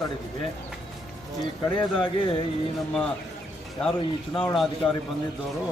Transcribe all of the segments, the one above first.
ಮಾತಾಡಿದ್ದೀವಿ. ಈ ಕಡೆಯದಾಗಿ ಈ ನಮ್ಮ ಯಾರು ಈ ಚುನಾವಣಾ ಅಧಿಕಾರಿ ಬಂದಿದ್ದವರು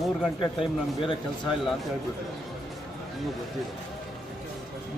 ಮೂರು ಗಂಟೆ ಟೈಮ್ ನಮ್ಗೆ ಬೇರೆ ಕೆಲಸ ಇಲ್ಲ ಅಂತ ಹೇಳ್ಬಿಟ್ರು ನಿಮಗೂ ಗೊತ್ತಿದೆ.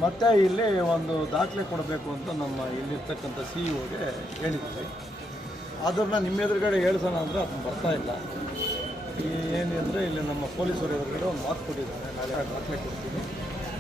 ಮತ್ತು ಇಲ್ಲಿ ಒಂದು ದಾಖಲೆ ಕೊಡಬೇಕು ಅಂತ ನಮ್ಮ ಇಲ್ಲಿರ್ತಕ್ಕಂಥ ಸಿ ಇಒಗೆ ಹೇಳಿದ್ವಿ. ಅದನ್ನು ನಿಮ್ಮ ಎದುರುಗಡೆ ಹೇಳ್ಸೋಣ ಅಂದರೆ ಅದನ್ನು ಬರ್ತಾ ಇಲ್ಲ. ಈ ಏನೆಂದರೆ ಇಲ್ಲಿ ನಮ್ಮ ಪೊಲೀಸರು ಎದುರುಗಡೆ ಒಂದು ಮಾತು ಕೊಟ್ಟಿದ್ದಾರೆ. ನಾಳೆ ದಾಖಲೆ ಕೊಡ್ತೀನಿ.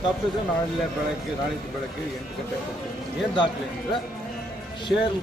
ತಪ್ಪಿದ್ರೆ ನಾಳೆ ಬೆಳಗ್ಗೆ, ನಾಳಿದ್ದು ಬೆಳಗ್ಗೆ ಎಂಟು ಗಂಟೆ ಕೊಡ್ತೀನಿ. ಏನು ದಾಖಲೆ ಅಂದರೆ ಶೇರ್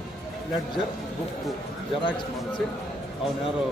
ಲೆಡ್ಜರ್ ಬುಕ್ಕು ಜೆರಾಕ್ಸ್ ಮಾಡಿಸಿ ಅವನ್ಯಾರೋ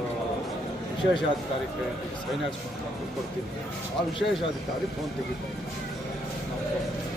ವಿಶೇಷಾಧಿಕಾರಿ ಕೈಯಲ್ಲಿ ಸೈನ್ ಹಾಕ್ಸ್ಕೊಂಡು ಕೊಡ್ತೀನಿ ಆ ವಿಶೇಷಾಧಿಕಾರಿ ಫೋನ್ ತೆಗಿತಾನೆ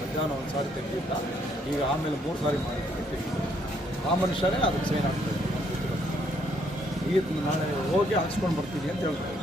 ಮಧ್ಯಾಹ್ನ ಒಂದು ಸಾರಿ ತೆಗೆದಿದ್ದ. ಈಗ ಆಮೇಲೆ ಮೂರು ಸಾರಿ ತೆಗಿತೀವಿ ಆ ಮನುಷ್ಯನೇ ಅದಕ್ಕೆ ಸೈನ್ ಆಗ್ತದೆ ಈಗ ನಾಳೆ ಹೋಗಿ ಹಾಕ್ಸ್ಕೊಂಡು ಬರ್ತೀನಿ ಅಂತ ಹೇಳ್ತಾರೆ.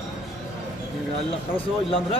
ಈಗ ಎಲ್ಲ ಕಳಿಸೋ, ಇಲ್ಲಾಂದರೆ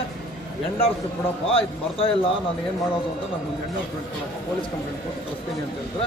ಎಂಡಾರ್ಸ್ ಕೊಡಪ್ಪ, ಇದು ಬರ್ತಾ ಇಲ್ಲ, ನಾನು ಏನು ಮಾಡೋದು ಅಂತ ನಾನು ಒಂದು ಎಂಡಾರ್ಸ್ಮೆಂಟ್ ಕೊಡಪ್ಪ, ಪೊಲೀಸ್ ಕಂಪ್ಲೇಂಟ್ ಕೊಟ್ಟು ಕಳಿಸ್ತೀನಿ ಅಂತ ಹೇಳಿದ್ರೆ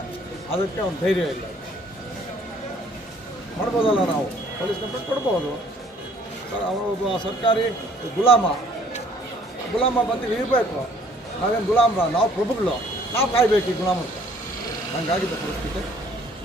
ಅದಕ್ಕೆ ಒಂದು ಧೈರ್ಯ ಇಲ್ಲ. ಮಾಡ್ಬೋದಲ್ಲ ನಾವು? ಪೊಲೀಸ್ ಕಂಪ್ಲೇಂಟ್ ಕೊಡ್ಬೋದು. ಸರ್ ಅವನು ಒಬ್ಬ ಸರ್ಕಾರಿ ಗುಲಾಮ. ಗುಲಾಮ ಬಂದು ಇರಬೇಕು ನಾವೇನು ಗುಲಾಮ? ನಾವು ಪ್ರಭುಗಳು. ನಾವು ಕಾಯ್ಬೇಕು ಈ ಗುಲಾಮಕ್ಕೆ ಹಂಗಾಗಿದೆ ಪರಿಸ್ಥಿತಿ.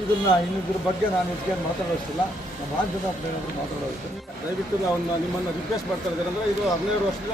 ಇದನ್ನು ಇನ್ನಿದ್ರ ಬಗ್ಗೆ ನಾನು ಇದಕ್ಕೇನು ಮಾತಾಡೋಷ್ಟಿಲ್ಲ ನಮ್ಮ ರಾಜ್ಯದ ಏನಾದರೂ ಮಾತಾಡೋಷ್ಟು ದಯವಿಟ್ಟು ನಾವು ನಿಮ್ಮನ್ನು ರಿಕ್ವೆಸ್ಟ್ ಮಾಡ್ತಾ ಇದ್ದಾರೆ ಅಂದರೆ ಇದು ಹದಿನೈದು ವರ್ಷದ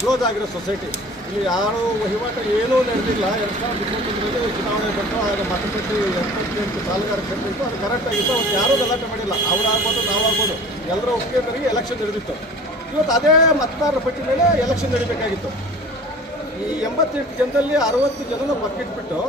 ಕ್ಲೋಸ್ ಆಗಿರೋ ಸೊಸೈಟಿ ಇಲ್ಲಿ ಯಾರು ವಹಿವಾಟು ಏನೂ ನಡೆದಿಲ್ಲ. ಎರಡು ಸಾವಿರದ ಇಪ್ಪತ್ತೊಂದರಲ್ಲಿ ಚುನಾವಣೆ ಬಂತು. ಆಗ ಮತಪಟ್ಟಿ ಎಪ್ಪತ್ತೆಂಟು ಸಾಲಗಾರ ಕಟ್ಟಿತ್ತು ಅದು ಕರೆಕ್ಟ್ ಆಗಿತ್ತು. ಅವ್ರು ಯಾರೂ ಗಲಾಟೆ ಮಾಡಿಲ್ಲ. ಅವ್ರು ಆಗ್ಬೋದು, ನಾವು ಆಗ್ಬೋದು. ಎಲ್ಲರ ಒಪ್ಪಿಗೆ ಎಲೆಕ್ಷನ್ ನಡೆದಿತ್ತು. ಇವತ್ತು ಅದೇ ಮತದಾರರ ಪಟ್ಟಿ ಮೇಲೆ ಎಲೆಕ್ಷನ್ ನಡಿಬೇಕಾಗಿತ್ತು. ಈ ಎಂಬತ್ತೆಂಟು ಜನದಲ್ಲಿ ಅರವತ್ತು ಜನನ ಬಕೆಟ್ಬಿಟ್ಟು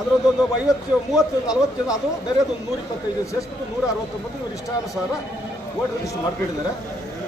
ಅದರದ್ದೊಂದು ಐವತ್ತು, ಮೂವತ್ತು, ನಲ್ವತ್ತು ಜನ, ಅದು ಬೇರೆದೊಂದು ನೂರ ಇಪ್ಪತ್ತೈದು ಸೇರಿಸ್ಬಿಟ್ಟು ನೂರ ಅರವತ್ತೊಂಬತ್ತು ಇವರು ಇಷ್ಟಾನುಸಾರ ವೋಟರ್ ಲಿಸ್ಟ್ ಮಾಡ್ಕೊಂಡಿದ್ದಾರೆ.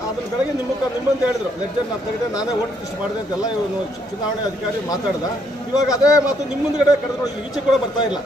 ಅದ್ರ ಬೆಳಗ್ಗೆ ನಿಮ್ಮ ನಿಮ್ಮಂತ ಹೇಳಿದ್ರು ಲೆಡ್ಜರ್ ನಾನು ತೆಗೆದೆ ನಾನೇ ಓಟ್ ಲಿಸ್ಟ್ ಮಾಡಿದೆ ಅಂತೆಲ್ಲ ಇವನು ಚುನಾವಣೆ ಅಧಿಕಾರಿ ಮಾತಾಡ್ದ. ಇವಾಗ ಅದೇ ಮಾತು ನಿಮ್ಮ ಮುಂದ್ಗಡೆ ಕರೆದ್ರು ಈಚೆ ಕೂಡ ಬರ್ತಾ ಇಲ್ಲ.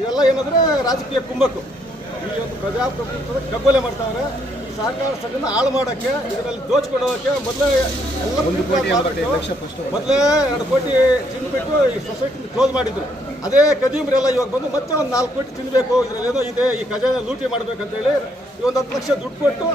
ಇದೆಲ್ಲ ಏನಂದರೆ ರಾಜಕೀಯ ಕುಂಭಕ್ಕು. ಈ ಒಂದು ಪ್ರಜಾಪ್ರಭುತ್ವದ ಕಗ್ಗೊಲೆ ಮಾಡ್ತಾವ್ರೆ ಸಹಕಾರ ಸಂಘನ ಹಾಳು ಮಾಡೋಕ್ಕೆ ಇದರಲ್ಲಿ ದೋಚ್ಕೊಳ್ಳೋದಕ್ಕೆ ಮೊದಲೇ ಎಲ್ಲ ಮೊದಲೇ ಎರಡು ಕೋಟಿ ತಿಂದ್ಬಿಟ್ಟು ಈ ಸೊಸೈಟಿ ಕ್ಲೋಸ್ ಮಾಡಿದ್ರು. ಅದೇ ಕದೀಮ್ರೆಲ್ಲ ಇವಾಗ ಬಂದು ಮತ್ತೆ ಒಂದು ನಾಲ್ಕು ಕೋಟಿ ತಿನ್ನಬೇಕು ಇದರಲ್ಲಿ ಏನೋ ಇದೆ ಈ ಖಜಾನೆ ಲೂಟಿ ಮಾಡ್ಬೇಕಂತೇಳಿ ಈ ಒಂದು ಹತ್ತು ಲಕ್ಷ ದುಡ್ಡು ಕೊಟ್ಟು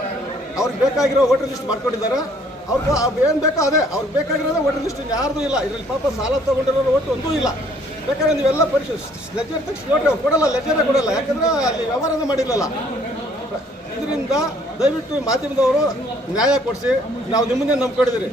ಅವ್ರಿಗೆ ಬೇಕಾಗಿರೋ ವೋಟರ್ ಲಿಸ್ಟ್ ಮಾಡ್ಕೊಂಡಿದ್ದಾರೆ. ಅವ್ರಿಗೆ ಏನು ಬೇಕೋ ಅದೇ ಅವ್ರಿಗೆ ಬೇಕಾಗಿರೋದೇ ವೋಟರ್ ಲಿಸ್ಟ್ ಯಾರ್ದು ಇಲ್ಲ. ಇದರಲ್ಲಿ ಪಾಪ ಸಾಲ ತಗೊಂಡಿರೋ ಒಟ್ಟು ಒಂದೂ ಇಲ್ಲ. ಬೇಕಾದ್ರೆ ನೀವೆಲ್ಲ ಪರಿಶೀಲಿಸಿ ಲೆಜರ್ ತೆಗೆಸಿ ನೋಡ್ರಿ ಅವ್ರು ಕೊಡಲ್ಲ ಲೆಜರೇ ಕೊಡಲ್ಲ. ಯಾಕಂದ್ರೆ ಅಲ್ಲಿ ವ್ಯವಹಾರನೇ ಮಾಡಿರಲಿಲ್ಲ ಇದರಿಂದ ದಯವಿಟ್ಟು ಮಾಧ್ಯಮದವರು ನ್ಯಾಯ ಕೊಡಿಸಿ, ನಾವು ನಿಮ್ಮನ್ನೇ ನಂಬ್ಕೊಂಡಿದ್ದೀರಿ.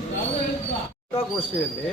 ಪತ್ರಿಕಾಗೋಷ್ಠಿಯಲ್ಲಿ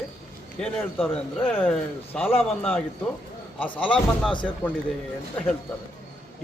ಏನು ಹೇಳ್ತಾರೆ ಅಂದರೆ, ಸಾಲ ಮನ್ನಾ ಆಗಿತ್ತು, ಆ ಸಾಲ ಮನ್ನಾ ಸೇರ್ಕೊಂಡಿದೆ ಅಂತ ಹೇಳ್ತಾರೆ.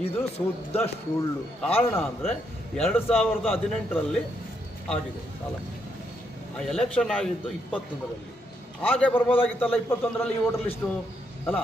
ಇದು ಶುದ್ಧ ಸುಳ್ಳು. ಕಾರಣ ಅಂದರೆ, ಎರಡು ಸಾವಿರದ ಹದಿನೆಂಟರಲ್ಲಿ ಆಗಿದೆ ಸಾಲ ಆ ಎಲೆಕ್ಷನ್ ಆಗಿದ್ದು ಇಪ್ಪತ್ತೊಂದರಲ್ಲಿ. ಹಾಗೆ ಬರ್ಬೋದಾಗಿತ್ತಲ್ಲ, ಇಪ್ಪತ್ತೊಂದರಲ್ಲಿ ಈ ವೋಟರ್ ಲಿಸ್ಟು? ಅಲ್ಲ,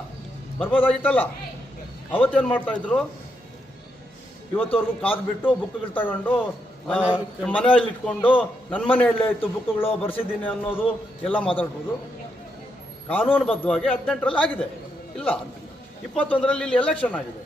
ಬರ್ಬೋದಾಗಿತ್ತಲ್ಲ? ಅವತ್ತೇನು ಮಾಡ್ತಾಯಿದ್ರು ಇವತ್ತವರೆಗೂ ಕಾದ್ಬಿಟ್ಟು ಬುಕ್ಗಳು ತಗೊಂಡು ಮನೆಯಲ್ಲಿ ಇಟ್ಕೊಂಡು. ನನ್ನ ಮನೆಯಲ್ಲೇ ಇತ್ತು ಬುಕ್ಗಳು ಬರ್ಸಿದ್ದೀನಿ ಅನ್ನೋದು ಎಲ್ಲ ಮಾತಾಡ್ಬೋದು. ಕಾನೂನುಬದ್ಧವಾಗಿ ಹದಿನೆಂಟರಲ್ಲಿ ಆಗಿದೆ. ಇಲ್ಲ ಇಪ್ಪತ್ತೊಂದರಲ್ಲಿ ಇಲ್ಲಿ ಎಲೆಕ್ಷನ್ ಆಗಿದೆ.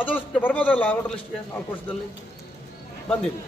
ಅದಷ್ಟು ಬರ್ಬೋದಲ್ಲ ವೋಟರ್ ಲಿಸ್ಟ್ಗೆ ನಾಲ್ಕು ವರ್ಷದಲ್ಲಿ? ಬಂದಿಲ್ಲ.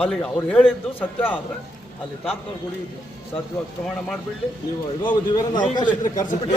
ಅಲ್ಲಿಗೆ ಅವ್ರು ಹೇಳಿದ್ದು ಸತ್ಯ ಆದರೆ ಅಲ್ಲಿ ತಾತ್ನವ್ರು ಗುಡಿ ಸತ್ಯವಾಗಿ ಪ್ರಮಾಣ ಮಾಡಿಬಿಡ್ಲಿ. ನೀವು ಇವಾಗ ದಿವ್ಯರನ್ನ ಅವಕಾಶ ಇದ್ರೆ ಕರ್ಸಿಬಿಟ್ಟು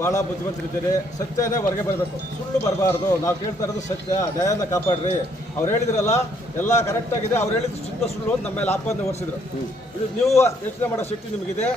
ಬಹಳ ಬುದ್ಧಿವಂತರಿದ್ದೀರಿ. ಸತ್ಯನೇ ಹೊರಗೆ ಬರಬೇಕು. ಸುಳ್ಳು ಬರಬಾರ್ದು. ನಾವು ಕೇಳ್ತಾ ಇರೋದು ಸತ್ಯ. ನ್ಯಾಯನ ಕಾಪಾಡ್ರಿ. ಅವ್ರು ಹೇಳಿದ್ರಲ್ಲ ಎಲ್ಲ ಕರೆಕ್ಟ್ ಆಗಿದೆ. ಅವ್ರು ಹೇಳಿದ್ರು ಸುತ್ತ ಸುಳ್ಳು ಅಂತ ನಮ್ಮ ಮೇಲೆ ಆಪಾದನೆ ಹೊರಿಸಿದ್ರು ಇದು ನೀವು ಯೋಚನೆ ಮಾಡೋ ಶಕ್ತಿ ನಿಮಗಿದೆ.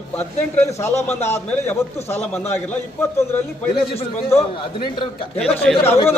ಇಪ್ಪ ಹದಿನೆಂಟರಲ್ಲಿ ಸಾಲ ಮನ್ನಾ ಆದ್ಮೇಲೆ ಯಾವತ್ತೂ ಸಾಲ ಮನ್ನಾ ಆಗಿಲ್ಲ. ಇಪ್ಪತ್ತೊಂದರಲ್ಲಿ ಲಿಸ್ಟ್ ಬಂದು ಹದಿನೆಂಟರಲ್ಲಿ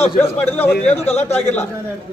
ನಾವು ಫೇಸ್ ಮಾಡಿದ್ರೆ ಅವತ್ತು ಏನು ಗಲಾಟೆ ಆಗಿಲ್ಲ.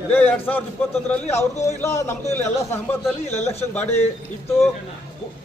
ಇದೇ ಎರಡ್ ಸಾವಿರದ ಇಪ್ಪತ್ತೊಂದರಲ್ಲಿ ಅವ್ರದ್ದು ಇಲ್ಲ. ನಮ್ದು ಇಲ್ಲಿ ಎಲ್ಲ ಸಹಮತದಲ್ಲಿ ಇಲ್ಲಿ ಎಲೆಕ್ಷನ್ ಬಾಡಿ ಇತ್ತು.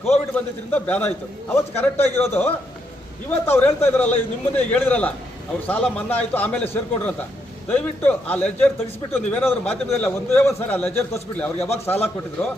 ಕೋವಿಡ್ ಬಂದಿದ್ದರಿಂದ ಬ್ಯಾನ್ ಆಯಿತು. ಅವತ್ತು ಕರೆಕ್ಟ್ ಆಗಿರೋದು, ಇವತ್ತು ಅವ್ರು ಹೇಳ್ತಾ ಇದ್ರಲ್ಲ ಇದು ನಿಮ್ಮನ್ನೇ ಹೇಳಿದ್ರಲ್ಲ, ಅವ್ರು ಸಾಲ ಮನ್ನಾ ಆಯಿತು, ಆಮೇಲೆ ಸೇರ್ಕೊಡ್ರಿ ಅಂತ. ದಯವಿಟ್ಟು ಆ ಲೆಜರ್ ತೆಗಿಸ್ಬಿಟ್ಟು, ನೀವೇನಾದ್ರೂ ಮಾಧ್ಯಮದಲ್ಲಿ ಒಂದೇ ಒಂದು ಸರಿ ಆ ಲೆಜರ್ ತೋರಿಸ್ಬಿಡ್ಲಿ. ಅವ್ರಿಗೆ ಯಾವಾಗ ಸಾಲ ಕೊಟ್ಟಿದ್ರು,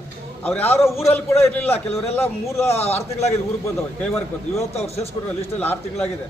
ಅವ್ರು ಯಾರೋ ಊರಲ್ಲಿ ಕೂಡ ಇರಲಿಲ್ಲ. ಕೆಲವರೆಲ್ಲ ಮೂರು ಆರು ತಿಂಗಳಾಗಿದೆ ಊರಿಗೆ ಬಂದವರು ಕೈವಾರಕ್ಕೆ ಬಂದು. ಇವತ್ತು ಅವ್ರು ಸೇರಿಸ್ಕೊಟ್ಟಿರೋ ಲಿಸ್ಟಲ್ಲಿ ಆರು ತಿಂಗಳಾಗಿದೆ.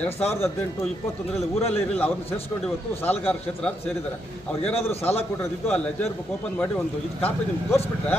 ಎರಡು ಸಾವಿರದ ಹದಿನೆಂಟು, ಇಪ್ಪತ್ತೊಂದರಲ್ಲಿ ಊರಲ್ಲೇ ಇರಲಿಲ್ಲ. ಅವ್ರನ್ನ ಸೇರಿಸ್ಕೊಂಡು ಇವತ್ತು ಸಾಲಗಾರ ಕ್ಷೇತ್ರ ಅಂತ ಸೇರಿದ್ದಾರೆ. ಅವ್ರಿಗೆ ಏನಾದರೂ ಸಾಲ ಕೊಟ್ಟಿರೋದಿದ್ದು ಆ ಲೆಜರ್ ಬುಕ್ ಓಪನ್ ಮಾಡಿ ಒಂದು ಇದು ಕಾಪಿ ನಿಮ್ಗೆ ತೋರಿಸ್ಬಿಟ್ರೆ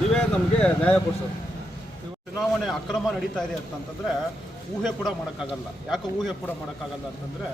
ನೀವೇ ನಮಗೆ ನ್ಯಾಯ ಕೊಡಿಸೋದು. ಚುನಾವಣೆ ಅಕ್ರಮ ನಡೀತಾ ಇದೆ ಅಂತಂತಂದರೆ ಊಹೆ ಕೂಡ ಮಾಡೋಕ್ಕಾಗಲ್ಲ. ಯಾಕೆ ಊಹೆ ಕೂಡ ಮಾಡೋಕ್ಕಾಗಲ್ಲ ಅಂತಂದರೆ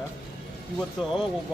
ಇವತ್ತು ಒಬ್ಬ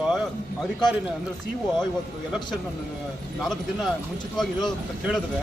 ಅಧಿಕಾರಿನ ಅಂದರೆ ಸಿ ಒ ಇವತ್ತು ಎಲೆಕ್ಷನ್ ನಾಲ್ಕು ದಿನ ಮುಂಚಿತವಾಗಿ ಇರೋದು ಅಂತ ಕೇಳಿದ್ರೆ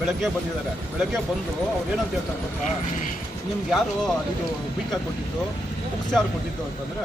ಬೆಳಗ್ಗೆ ಬಂದಿದ್ದಾರೆ. ಬೆಳಗ್ಗೆ ಬಂದು ಅವ್ರು ಏನಂತ ಹೇಳ್ತಾರೆ ಗೊತ್ತಾ? ನಿಮ್ಗೆ ಯಾರು ಇದು ಬೀಕ ಕೊಟ್ಟಿದ್ದು ಬುಕ್ಸ್ ಯಾರು ಕೊಟ್ಟಿದ್ದು ಅಂತಂದರೆ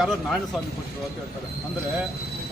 ಯಾರೋ ನಾರಾಯಣಸ್ವಾಮಿ ಕೊಟ್ಟರು ಅಂತ ಹೇಳ್ತಾರೆ. ಅಂದರೆ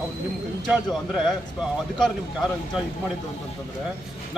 ಅವ್ರು ನಿಮ್ಗೆ ಇನ್ಚಾರ್ಜು ಅಂದರೆ ಅಧಿಕಾರ ನಿಮ್ಗೆ ಯಾರು ಇನ್ಚಾರ್ಜ್ ಇದು ಮಾಡಿದ್ದು ಅಂತಂತಂದರೆ,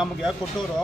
ನಮಗೆ ಕೊಟ್ಟವರು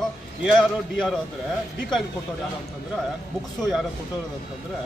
ಎ ಆರ್ ಡಿ ಆರ್ ಅಂದರೆ ಬಿಕ್ಕಾಗಿ ಕೊಟ್ಟವ್ರು ಯಾರು ಅಂತಂದರೆ ಬುಕ್ಸು ಯಾರೋ ಕೊಟ್ಟವರು ಅಂತಂದರೆ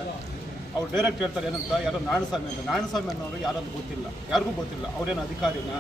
ಅವ್ರು ಡೈರೆಕ್ಟ್ ಹೇಳ್ತಾರೆ, ಏನಂತ? ಯಾರೋ ನಾರಾಯಣಸ್ವಾಮಿ ಅಂತ. ನಾರಾಯಣಸ್ವಾಮಿ ಅನ್ನೋರು ಯಾರಂತ ಗೊತ್ತಿಲ್ಲ. ಯಾರಿಗೂ ಗೊತ್ತಿಲ್ಲ. ಅವ್ರೇನು ಅಧಿಕಾರಿನಾ?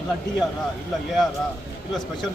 ಇಲ್ಲ ಡಿ ಆರ ಇಲ್ಲ ಎ ಆರ ಇಲ್ಲ ಸ್ಪೆಷಲ್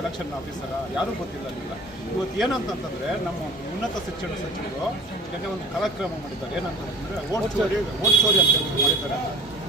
ಎಲೆಕ್ಷನ್ ಆಫೀಸರ ಯಾರೂ ಗೊತ್ತಿಲ್ಲ ಇಲ್ಲ ಇವತ್ತು ಏನಂತಂತಂದರೆ, ನಮ್ಮ ಉನ್ನತ ಶಿಕ್ಷಣ ಸಚಿವರು ಜೊತೆ ಒಂದು ಕಾರ್ಯಕ್ರಮ ಮಾಡಿದ್ದಾರೆ. ಏನಂತಂದರೆ ಓಟ್ ಚೋರಿ ಓಟ್ ಚೋರಿ ಅಂತ ಮಾಡಿದ್ದಾರೆ.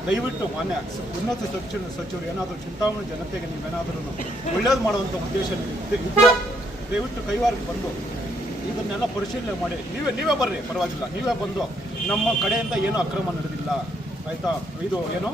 ದಯವಿಟ್ಟು ಮಾನ್ಯ ಉನ್ನತ ಶಿಕ್ಷಣ ಸಚಿವರು ಏನಾದರೂ ಚಿಂತಾಮಣಿ ಜನತೆಗೆ ನೀವೇನಾದರೂ ಒಳ್ಳೇದು ಮಾಡುವಂಥ ಉದ್ದೇಶ ನೀವು ದಯವಿಟ್ಟು ಕೈವಾರಕ್ಕೆ ಬಂದು ಇದನ್ನೆಲ್ಲ ಪರಿಶೀಲನೆ ಮಾಡಿ. ನೀವೇ ನೀವೇ ಬರ್ರಿ. ಪರವಾಗಿಲ್ಲ. ನೀವೇ ಬಂದು ನಮ್ಮ ಕಡೆಯಿಂದ ಏನು ಅಕ್ರಮ ನಡೆದಿಲ್ಲ. ಆಯಿತಾ? ಇದು ಏನು?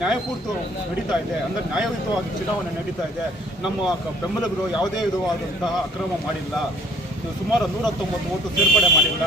ನ್ಯಾಯಪೂರ್ತಿ ನಡೀತಾ ಇದೆ. ಅಂದರೆ ನ್ಯಾಯಯುತವಾಗಿ ಚುನಾವಣೆ ನಡೀತಾ ಇದೆ. ನಮ್ಮ ಬೆಂಬಲಿಗರು ಯಾವುದೇ ವಿಧವಾದಂತಹ ಅಕ್ರಮ ಮಾಡಿಲ್ಲ. ಸುಮಾರು ನೂರ ತೊಂಬತ್ತು ಓಟು ಸೇರ್ಪಡೆ ಮಾಡಿಲ್ಲ.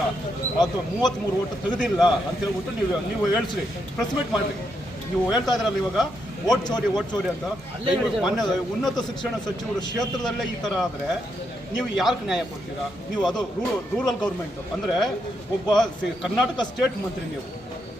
ಅಥವಾ ಮೂವತ್ತ್ಮೂರು ಓಟು ತೆಗೆದಿಲ್ಲ ಅಂತ ಹೇಳ್ಬಿಟ್ಟು ನೀವು ನೀವು ಹೇಳ್ಸ್ರಿ. ಪ್ರೆಸ್ ಮೀಟ್ ಮಾಡಿರಿ. ನೀವು ಹೇಳ್ತಾ ಇದ್ರಲ್ಲ ಇವಾಗ ಓಟ್ ಚೋರಿ ಓಟ್ ಚೋರಿ ಅಂತ. ಮೊನ್ನೆ ಉನ್ನತ ಶಿಕ್ಷಣ ಸಚಿವರು ಕ್ಷೇತ್ರದಲ್ಲೇ ಈ ತರ ಆದ್ರೆ ನೀವು ಯಾರಿಗೆ ನ್ಯಾಯ ಕೊಡ್ತೀರಾ? ನೀವು ಅದು ರೂರಲ್ ಗೌರ್ಮೆಂಟ್ ಅಂದ್ರೆ ಒಬ್ಬ ಸಿ- ಕರ್ನಾಟಕ ಸ್ಟೇಟ್ ಮಂತ್ರಿ ನೀವು.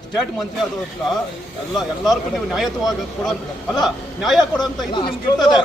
ಸ್ಟೇಟ್ ಮಂತ್ರಿ ಆದ ಹತ್ರ ಎಲ್ಲ ಎಲ್ಲರಿಗೂ ನೀವು ನ್ಯಾಯತ್ವವಾಗಿ ಕೊಡೋ ಅಲ್ಲ ನ್ಯಾಯ ಕೊಡೋಂತ ಇದು ನಿಮ್ಗೆ ಇರ್ತದೆ.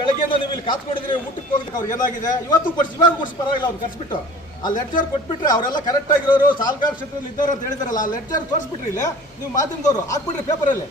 ಬೆಳಗ್ಗೆ ನೀವು ಇಲ್ಲಿ ಕಾತ್ಕೊಂಡಿದ್ರಿ ಊಟಕ್ಕೆ ಹೋಗ್ಲಿಕ್ಕೆ ಅವ್ರಿಗೆ ಏನಾಗಿದೆ? ಇವತ್ತು ಕೊಡ್ಸಿ ಇವಾಗ ಕೊಡ್ಸಿ ಪರವಾಗಿಲ್ಲ ಅವ್ರು ಕರ್ಸ್ಬಿಟ್ಟು. ಆ ಲೆಕ್ಚರ್ ಕೊಟ್ಬಿಟ್ರೆ ಅವರೆಲ್ಲ ಕರೆಕ್ಟ್ ಆಗಿರೋರು ಸಾಲ್ಗಾರ್ ಕ್ಷೇತ್ರದಲ್ಲಿ ಇದ್ದಾರೆ ಅಂತ ಹೇಳಿದಾರಲ್ಲ ಆ ಲೆಕ್ಚರ್ ತೋರಿಸ್ಬಿಟ್ರಿ ಇಲ್ಲ ನೀವು ಮಾಧ್ಯಮದವರು ಹಾಕ್ಬಿಟ್ರಿ ಪೇಪರಲ್ಲಿ.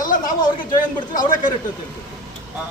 ಎಲ್ಲ ನಾವು ಅವ್ರಿಗೆ ಜಾಯಿನ್ ಅಂದ್ಬಿಡ್ತೀವಿ ಅವರೇ ಕರೆಕ್ಟ್ ಅಂತ ಹೇಳ್ತೀವಿ.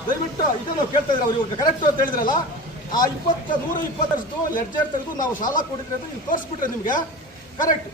ದಯವಿಟ್ಟು ಇದನ್ನು ನಾವು ಕೇಳ್ತಾ ಇದ್ರೆ ಅವ್ರು ಕರೆಕ್ಟ್ ಅಂತ ಹೇಳಿದ್ರಲ್ಲ ಆ ಇಪ್ಪತ್ತ ನೂರ ಇಪ್ಪತ್ತರಷ್ಟು ಲೆಡ್ಜರ್ ತೆಗೆದು ನಾವು ಸಾಲ ಕೊಟ್ಟಿದ್ರೆ ಅಂತ ನೀವು ತೋರಿಸ್ಬಿಟ್ರೆ ನಿಮಗೆ ಕರೆಕ್ಟ್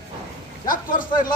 ಯಾಕೆ ತೋರಿಸ್ತಾ ಇಲ್ಲ?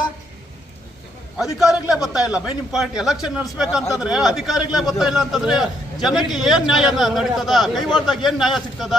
ಅಧಿಕಾರಿಗಳೇ ಬರ್ತಾ ಇಲ್ಲ. ಮೈನ್ ಇಂಪಾರ್ಟೆಂಟ್ ಎಲೆಕ್ಷನ್ ನಡೆಸ್ಬೇಕಂತಂದ್ರೆ ಅಧಿಕಾರಿಗಳೇ ಬರ್ತಾ ಇಲ್ಲ ಅಂತಂದ್ರೆ ಜನಕ್ಕೆ ಏನ್ ನ್ಯಾಯ ನಡೀತದ? ಕೈವಾಡ್ದಾಗ ಏನ್ ನ್ಯಾಯ ಸಿಗ್ತದ?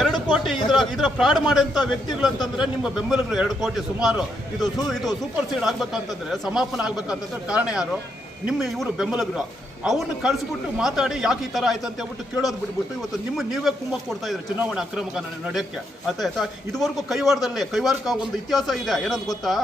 ಎರಡು ಕೋಟಿ ಇದ್ರ ಇದ್ರ ಫ್ರಾಡ್ ಮಾಡಿದಂತ ವ್ಯಕ್ತಿಗಳು ಅಂತಂದ್ರೆ ನಿಮ್ಮ ಬೆಂಬಲಿಗರು ಎರಡು ಕೋಟಿ ಸುಮಾರು. ಇದು ಇದು ಸೂಪರ್ ಸೀಡ್ ಆಗ್ಬೇಕಂತಂದ್ರೆ, ಸಮಾಪನ ಆಗ್ಬೇಕಂತಂದ್ರೆ ಕಾರಣ ಯಾರು? ನಿಮ್ಮ ಇವರು ಬೆಂಬಲಿಗರು. ಅವನ್ನ ಕಳಿಸ್ಬಿಟ್ಟು ಮಾತಾಡಿ ಯಾಕೆ ಈ ತರ ಆಯ್ತಂತ ಹೇಳ್ಬಿಟ್ಟು ಕೇಳೋದು ಬಿಟ್ಬಿಟ್ಟು ಇವತ್ತು ನಿಮ್ಮ ನೀವೇ ಕುಂಭ ಕೊಡ್ತಾ ಇದ್ರೆ ಚುನಾವಣೆ ಅಕ್ರಮಕ ನಡೆಯಕ್ಕೆ. ಆಯ್ತಾ? ಇದುವರೆಗೂ ಕೈವಾರದಲ್ಲಿ ಕೈವಾರಕ್ಕೆ ಒಂದು ಇತಿಹಾಸ ಇದೆ. ಏನಂತ ಗೊತ್ತಾ?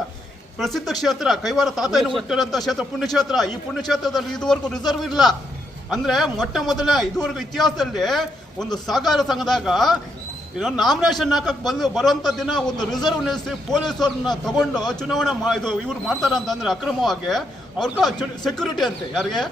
ಪ್ರಸಿದ್ಧ ಕ್ಷೇತ್ರ ಕೈವಾರ ತಾತಯ್ಯನ ಹುಟ್ಟಿರುವಂತಹ ಕ್ಷೇತ್ರ, ಪುಣ್ಯಕ್ಷೇತ್ರ. ಈ ಪುಣ್ಯಕ್ಷೇತ್ರದಲ್ಲಿ ಇದುವರೆಗೂ ರಿಸರ್ವ್ ಇಲ್ಲ. ಅಂದ್ರೆ ಮೊಟ್ಟ ಮೊದಲ ಇದುವರೆಗೂ ಇತಿಹಾಸದಲ್ಲಿ ಒಂದು ಸಹಕಾರ ಸಂಘದಾಗ ಏನೋ ನಾಮಿನೇಷನ್ ಹಾಕಕ್ ಬಂದು ಬರುವಂತ ದಿನ ಒಂದು ರಿಸರ್ವ್ ನಿಲ್ಲಿಸಿ ಪೊಲೀಸರನ್ನ ತಗೊಂಡು ಚುನಾವಣೆ ಇದು ಇವ್ರು ಮಾಡ್ತಾರ ಅಂತಂದ್ರೆ ಅಕ್ರಮವಾಗಿ ಅವ್ರಿಗೆ ಸೆಕ್ಯೂರಿಟಿ ಅಂತೆ. ಯಾರಿಗೆ?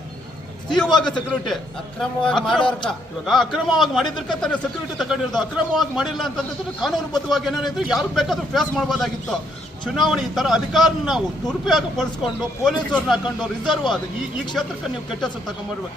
ತೀವ್ರವಾಗಿ ಸೆಕ್ಯೂರಿಟಿ ಅಕ್ರಮವಾಗಿ ಮಾಡೋರ್ಕ. ಇವಾಗ ಅಕ್ರಮವಾಗಿ ಮಾಡಿದ್ರಕ ತಾನೇ ಸೆಕ್ಯೂರಿಟಿ ತಗೊಂಡಿರೋದು. ಅಕ್ರಮವಾಗಿ ಮಾಡಿಲ್ಲ ಅಂತಂದ್ರೆ ಕಾನೂನುಬದ್ಧವಾಗಿ ಏನಾದ್ರು ಯಾರು ಬೇಕಾದ್ರೂ ಫೇಸ್ ಮಾಡಬಹುದಾಗಿತ್ತು ಚುನಾವಣೆ ಈ ತರ ಅಧಿಕಾರನ ನಾವು ದುರುಪಯೋಗ ಪಡಿಸ್ಕೊಂಡು ಪೊಲೀಸರನ್ನ ಹಾಕೊಂಡು ರಿಸರ್ವ್ ಆದ ಈ ಈ ಕ್ಷೇತ್ರಕ್ಕೆ ನೀವು ಕೆಟ್ಟ ಹೆಸರು ತಗೊಂಡ್ಬರ್ಬ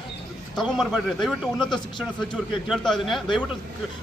ತಗೊಂಬರ್ಬೇಡ್ರಿ. ದಯವಿಟ್ಟು ಉನ್ನತ ಶಿಕ್ಷಣ ಸಚಿವರಿಗೆ ಕೇಳ್ತಾ ಇದ್ದೀನಿ. ದಯವಿಟ್ಟು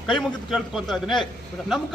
ಕೈ ಮುಗಿದು ಕೇಳ್ಕೊಂತ ಇದ್ದೀನಿ. ನಮ್ಕ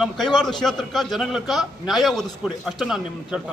ನಮ್ಮ ಕೈವಾಡದ ಕ್ಷೇತ್ರಕ್ಕೆ ಜನಗಳಕ್ಕ ನ್ಯಾಯ ಒದಗಿಸ್ಕೊಡಿ. ಅಷ್ಟೇ ನಾನು ನಿಮ್ಗೆ ಕೇಳ್ತಾ